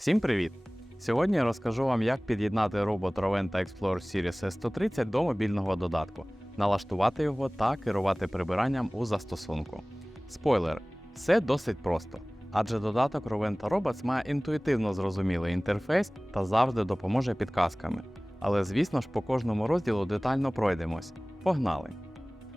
Всім привіт! Сьогодні я розкажу вам, як під'єднати робот Roventa Explorer Series S130 до мобільного додатку, налаштувати його та керувати прибиранням у застосунку. Спойлер, все досить просто, адже додаток Roventa Robots має інтуїтивно зрозумілий інтерфейс та завжди допоможе підказками. Але звісно ж по кожному розділу детально пройдемось. Погнали!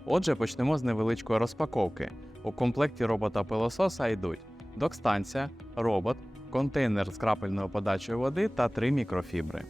Отже, почнемо з невеличкої розпаковки. У комплекті робота пилососа йдуть док-станція, робот, контейнер з крапельною подачею води та три мікрофібри.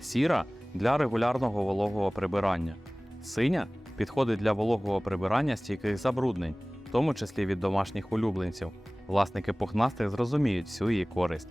Сіра для регулярного вологого прибирання. Синя підходить для вологого прибирання стійких забруднень, в тому числі від домашніх улюбленців. Власники пухнастих зрозуміють всю її користь.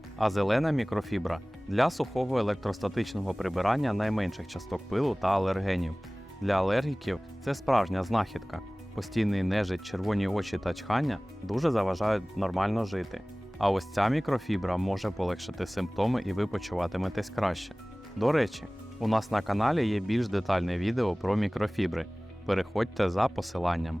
А зелена мікрофібра для сухого електростатичного прибирання найменших часток пилу та алергенів. Для алергіків це справжня знахідка. Постійний нежить, червоні очі та чхання дуже заважають нормально жити. А ось ця мікрофібра може полегшити симптоми і ви почуватиметесь краще. До речі, у нас на каналі є більш детальне відео про мікрофібри. Переходьте за посиланням.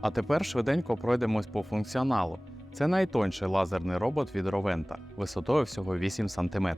А тепер швиденько пройдемось по функціоналу. Це найтонший лазерний робот від Roventa, висотою всього 8 см.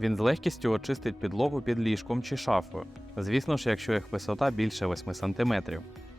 Він з легкістю очистить підлогу під ліжком чи шафою, звісно ж, якщо їх висота більше 8 см.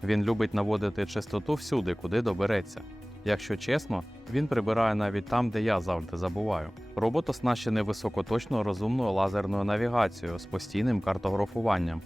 Він любить наводити чистоту всюди, куди добереться. Якщо чесно, він прибирає навіть там, де я завжди забуваю. Робот оснащений високоточною розумною лазерною навігацією з постійним картографуванням.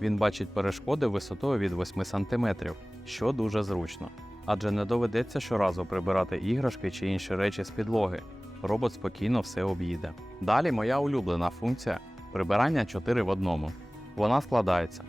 Він бачить перешкоди висотою від 8 см, що дуже зручно. Адже не доведеться щоразу прибирати іграшки чи інші речі з підлоги. Робот спокійно все об'їде. Далі моя улюблена функція прибирання 4 в одному. Вона складається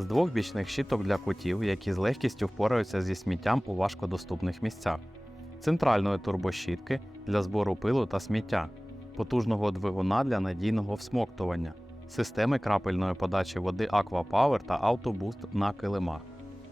з двох бічних щиток для кутів, які з легкістю впораються зі сміттям у важкодоступних місцях, центральної турбощітки для збору пилу та сміття, потужного двигуна для надійного всмоктування, системи крапельної подачі води AquaPower та AutoBoost на килимах.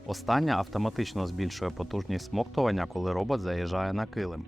Остання автоматично збільшує потужність смоктування, коли робот заїжджає на килим.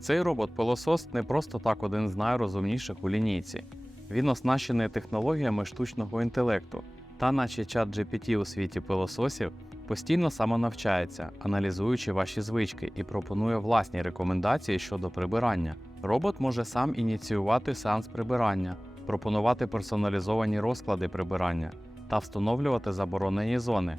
Цей робот-пилосос не просто так один з найрозумніших у лінійці. Він оснащений технологіями штучного інтелекту та, наче чат GPT у світі пилососів, постійно самонавчається, аналізуючи ваші звички і пропонує власні рекомендації щодо прибирання. Робот може сам ініціювати сеанс прибирання, пропонувати персоналізовані розклади прибирання та встановлювати заборонені зони,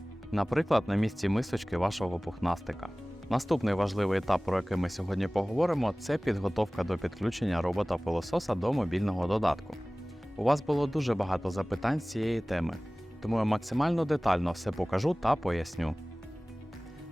наприклад, на місці мисочки вашого пухнастика. Наступний важливий етап, про який ми сьогодні поговоримо, це підготовка до підключення робота-пилососа до мобільного додатку. У вас було дуже багато запитань з цієї теми, тому я максимально детально все покажу та поясню.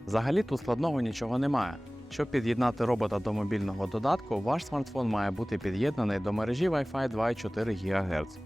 Взагалі тут складного нічого немає. Щоб під'єднати робота до мобільного додатку, ваш смартфон має бути під'єднаний до мережі Wi-Fi 2,4 ГГц.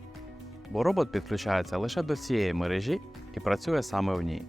Бо робот підключається лише до цієї мережі і працює саме в ній.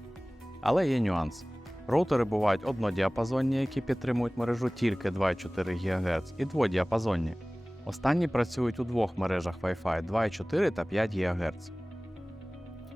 Але є нюанс. Роутери бувають однодіапазонні, які підтримують мережу тільки 2,4 ГГц, і дводіапазонні. Останні працюють у двох мережах Wi-Fi 2,4 та 5 ГГц.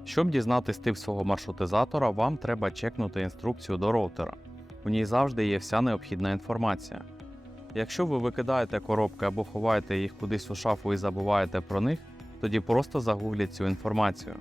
Щоб дізнатись тип свого маршрутизатора, вам треба чекнути інструкцію до роутера. У ній завжди є вся необхідна інформація. Якщо ви викидаєте коробки або ховаєте їх кудись у шафу і забуваєте про них, тоді просто загугліть цю інформацію.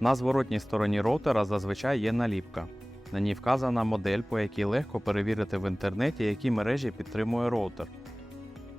На зворотній стороні роутера зазвичай є наліпка. На ній вказана модель, по якій легко перевірити в інтернеті, які мережі підтримує роутер.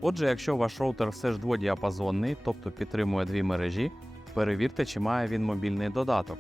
Отже, якщо ваш роутер все ж дводіапазонний, тобто підтримує дві мережі, перевірте, чи має він мобільний додаток.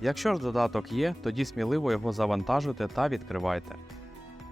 Якщо ж додаток є, тоді сміливо його завантажуйте та відкривайте.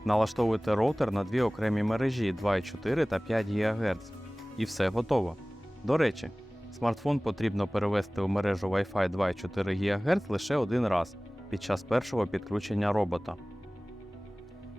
Налаштовуйте роутер на дві окремі мережі 2,4 та 5 ГГц. І все готово. До речі, смартфон потрібно перевести у мережу Wi-Fi 2,4 ГГц лише один раз під час першого підключення робота.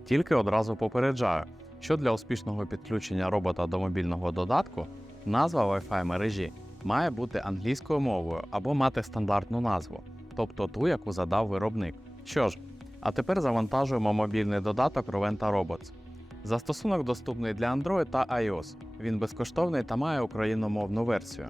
Тільки одразу попереджаю, що для успішного підключення робота до мобільного додатку назва Wi-Fi мережі має бути англійською мовою або мати стандартну назву, тобто ту, яку задав виробник. Що ж, а тепер завантажуємо мобільний додаток Roventa Robots. Застосунок доступний для Android та iOS. Він безкоштовний та має україномовну версію.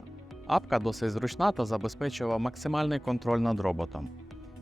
Апка досить зручна та забезпечує максимальний контроль над роботом.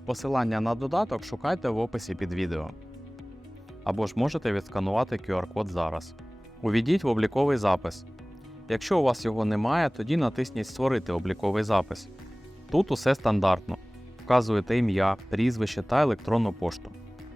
Посилання на додаток шукайте в описі під відео. Або ж можете відсканувати QR-код зараз. Увійдіть в обліковий запис. Якщо у вас його немає, тоді натисніть Створити обліковий запис. Тут усе стандартно. Вказуєте ім'я, прізвище та електронну пошту.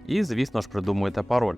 І, звісно ж, придумуєте пароль.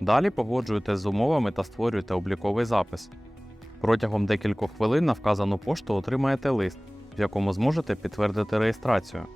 Далі погоджуєте з умовами та створюєте обліковий запис. Протягом декількох хвилин на вказану пошту отримаєте лист, в якому зможете підтвердити реєстрацію.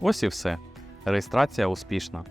Ось і все. Реєстрація успішна.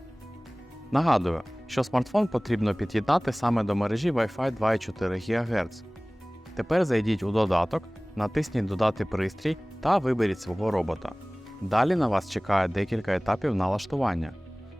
Нагадую, що смартфон потрібно під'єднати саме до мережі Wi-Fi 2,4 ГГц. Тепер зайдіть у додаток, натисніть Додати пристрій та виберіть свого робота. Далі на вас чекає декілька етапів налаштування.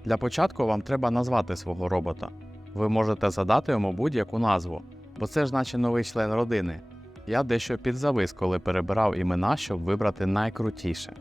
Для початку вам треба назвати свого робота. Ви можете задати йому будь-яку назву, бо це ж наче новий член родини. Я дещо підзавис, коли перебирав імена, щоб вибрати найкрутіше.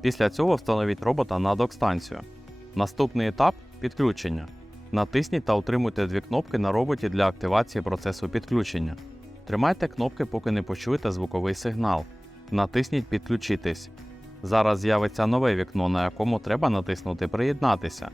Після цього встановіть робота на док-станцію. Наступний етап підключення. Натисніть та утримуйте дві кнопки на роботі для активації процесу підключення. Тримайте кнопки, поки не почуєте звуковий сигнал. Натисніть Підключитись. Зараз з'явиться нове вікно, на якому треба натиснути Приєднатися.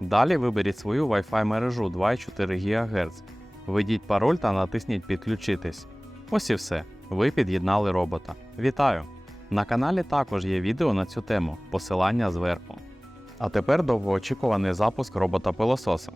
Далі виберіть свою Wi-Fi мережу 2,4 ГГц. Введіть пароль та натисніть Підключитись. Ось і все. Ви під'єднали робота. Вітаю! На каналі також є відео на цю тему, посилання зверху. А тепер довгоочікуваний запуск робота пилососа.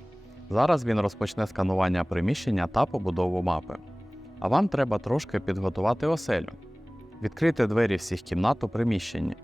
Зараз він розпочне сканування приміщення та побудову мапи. А вам треба трошки підготувати оселю. Відкрийте двері всіх кімнат у приміщенні.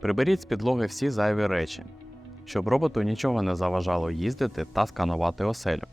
Приберіть з підлоги всі зайві речі, щоб роботу нічого не заважало їздити та сканувати оселю.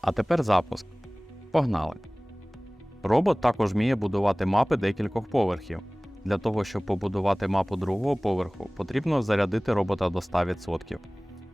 А тепер запуск. Погнали! Робот також вміє будувати мапи декількох поверхів. Для того, щоб побудувати мапу другого поверху, потрібно зарядити робота до 100%.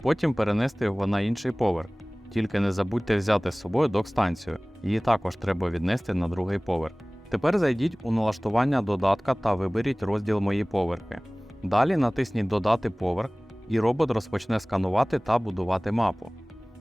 Потім перенести його на інший поверх. Тільки не забудьте взяти з собою док-станцію, її також треба віднести на другий поверх. Тепер зайдіть у налаштування додатка та виберіть розділ Мої поверхи. Далі натисніть Додати поверх, і робот розпочне сканувати та будувати мапу.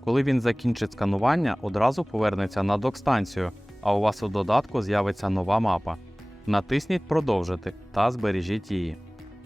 Коли він закінчить сканування, одразу повернеться на док-станцію, а у вас у додатку з'явиться нова мапа. Натисніть Продовжити та збережіть її.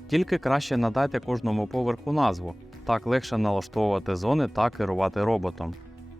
Тільки краще надайте кожному поверху назву, так легше налаштовувати зони та керувати роботом.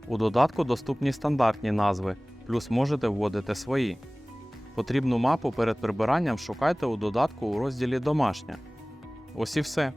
У додатку доступні стандартні назви, плюс можете вводити свої. Потрібну мапу перед прибиранням шукайте у додатку у розділі Домашня. Ось і все.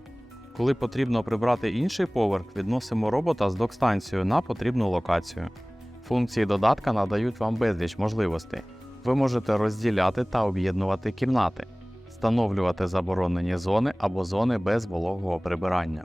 Коли потрібно прибрати інший поверх, відносимо робота з док-станцією на потрібну локацію. Функції додатка надають вам безліч можливостей. Ви можете розділяти та об'єднувати кімнати, встановлювати заборонені зони або зони без вологого прибирання.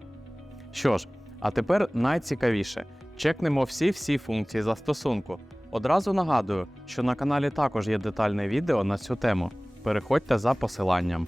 Що ж, а тепер найцікавіше чекнемо всі-всі функції застосунку. Одразу нагадую, що на каналі також є детальне відео на цю тему. Переходьте за посиланням.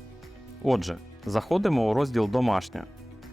Отже, заходимо у розділ Домашня.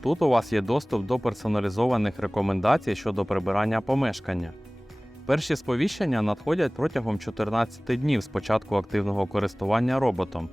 Тут у вас є доступ до персоналізованих рекомендацій щодо прибирання помешкання. Перші сповіщення надходять протягом 14 днів з початку активного користування роботом.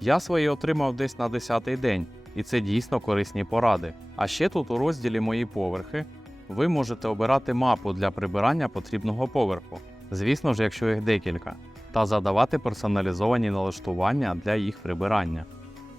Я свої отримав десь на 10-й день, і це дійсно корисні поради. А ще тут у розділі Мої поверхи ви можете обирати мапу для прибирання потрібного поверху, звісно ж, якщо їх декілька, та задавати персоналізовані налаштування для їх прибирання.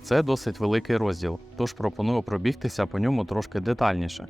Це досить великий розділ, тож пропоную пробігтися по ньому трошки детальніше.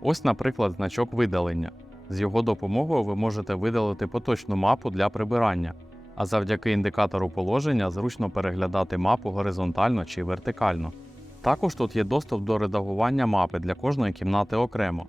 Ось, наприклад, значок видалення. З його допомогою ви можете видалити поточну мапу для прибирання, а завдяки індикатору положення зручно переглядати мапу горизонтально чи вертикально. Також тут є доступ до редагування мапи для кожної кімнати окремо.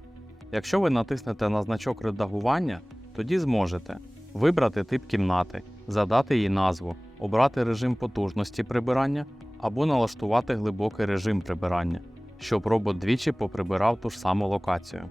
Якщо ви натиснете на значок редагування, тоді зможете вибрати тип кімнати, задати їй назву, обрати режим потужності прибирання або налаштувати глибокий режим прибирання, щоб робот двічі поприбирав ту ж саму локацію.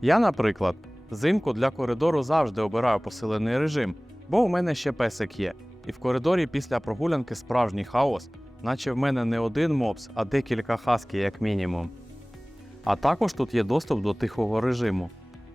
Я, наприклад, взимку для коридору завжди обираю посилений режим, бо у мене ще песик є, і в коридорі після прогулянки справжній хаос, наче в мене не один мопс, а декілька хаски як мінімум. А також тут є доступ до тихого режиму.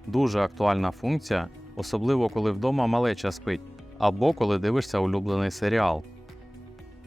Дуже актуальна функція, особливо коли вдома малеча спить, або коли дивишся улюблений серіал.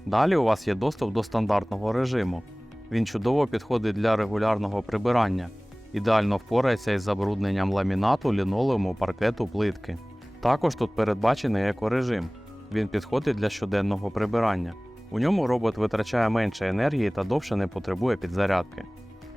Далі у вас є доступ до стандартного режиму. Він чудово підходить для регулярного прибирання, ідеально впорається із забрудненням ламінату, лінолеуму, паркету, плитки. Також тут передбачений екорежим. Він підходить для щоденного прибирання. У ньому робот витрачає менше енергії та довше не потребує підзарядки.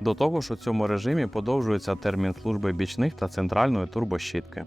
До того ж у цьому режимі подовжується термін служби бічних та центральної турбощітки.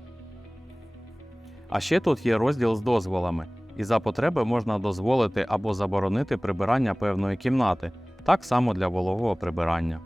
А ще тут є розділ з дозволами, і за потреби можна дозволити або заборонити прибирання певної кімнати, так само для вологого прибирання.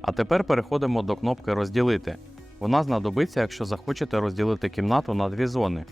А тепер переходимо до кнопки Розділити. Вона знадобиться, якщо захочете розділити кімнату на дві зони.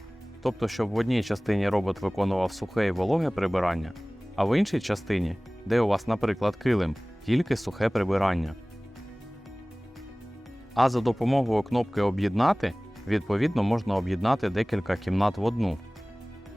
тобто, щоб в одній частині робот виконував сухе і вологе прибирання, а в іншій частині, де у вас, наприклад, килим, тільки сухе прибирання. А за допомогою кнопки Об'єднати, відповідно, можна об'єднати декілька кімнат в одну.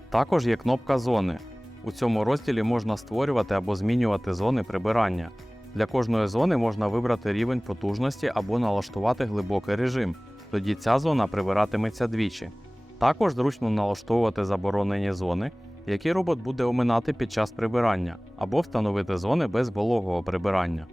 Також є кнопка зони. У цьому розділі можна створювати або змінювати зони прибирання. Для кожної зони можна вибрати рівень потужності або налаштувати глибокий режим. Тоді ця зона прибиратиметься двічі. Також зручно налаштовувати заборонені зони, які робот буде оминати під час прибирання, або встановити зони без вологого прибирання.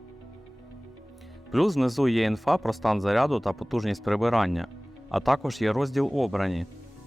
Плюс знизу є інфа про стан заряду та потужність прибирання, а також є розділ Обрані.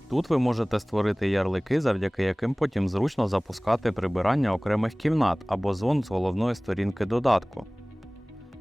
Тут ви можете створити ярлики, завдяки яким потім зручно запускати прибирання окремих кімнат або зон з головної сторінки додатку.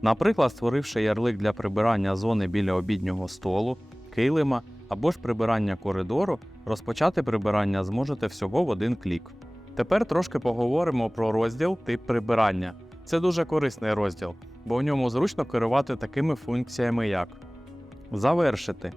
Наприклад, створивши ярлик для прибирання зони біля обіднього столу, килима або ж прибирання коридору, розпочати прибирання зможете всього в один клік. Тепер трошки поговоримо про розділ тип прибирання. Це дуже корисний розділ, бо в ньому зручно керувати такими функціями, як завершити.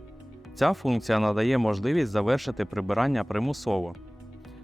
Ця функція надає можливість завершити прибирання примусово.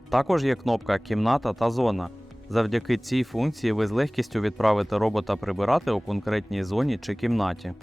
Також є кнопка Кімната та зона. Завдяки цій функції ви з легкістю відправите робота прибирати у конкретній зоні чи кімнаті.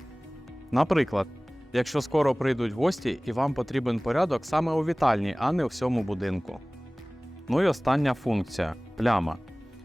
Наприклад, якщо скоро прийдуть гості і вам потрібен порядок саме у вітальні, а не у всьому будинку. Ну і остання функція пляма.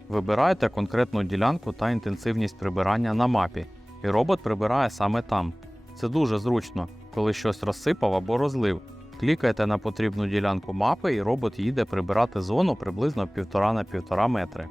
Вибираєте конкретну ділянку та інтенсивність прибирання на мапі, і робот прибирає саме там. Це дуже зручно, коли щось розсипав або розлив. Клікаєте на потрібну ділянку мапи, і робот їде прибирати зону приблизно 1,5 на 1,5 метри.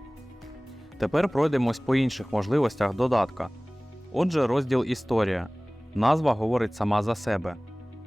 Тепер пройдемось по інших можливостях додатка. Отже, розділ Історія. Назва говорить сама за себе.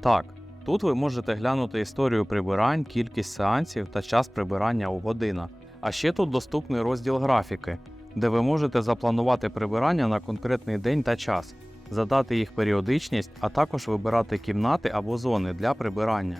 Так, тут ви можете глянути історію прибирань, кількість сеансів та час прибирання у годинах. А ще тут доступний розділ графіки, де ви можете запланувати прибирання на конкретний день та час, задати їх періодичність, а також вибирати кімнати або зони для прибирання.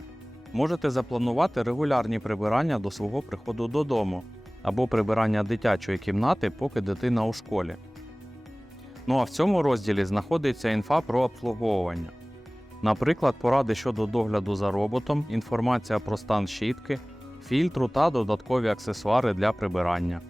Можете запланувати регулярні прибирання до свого приходу додому або прибирання дитячої кімнати, поки дитина у школі. Ну а в цьому розділі знаходиться інфа про обслуговування. Наприклад, поради щодо догляду за роботом, інформація про стан щітки, фільтру та додаткові аксесуари для прибирання.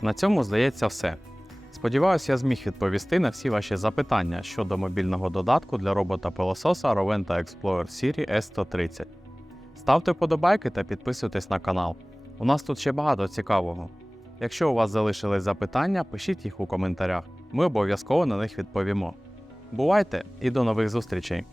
На цьому здається все. Сподіваюся, я зміг відповісти на всі ваші запитання щодо мобільного додатку для робота пилососа Roventa Explorer Siri S130. Ставте вподобайки та підписуйтесь на канал. У нас тут ще багато цікавого. Якщо у вас залишились запитання, пишіть їх у коментарях. Ми обов'язково на них відповімо. Бувайте і до нових зустрічей!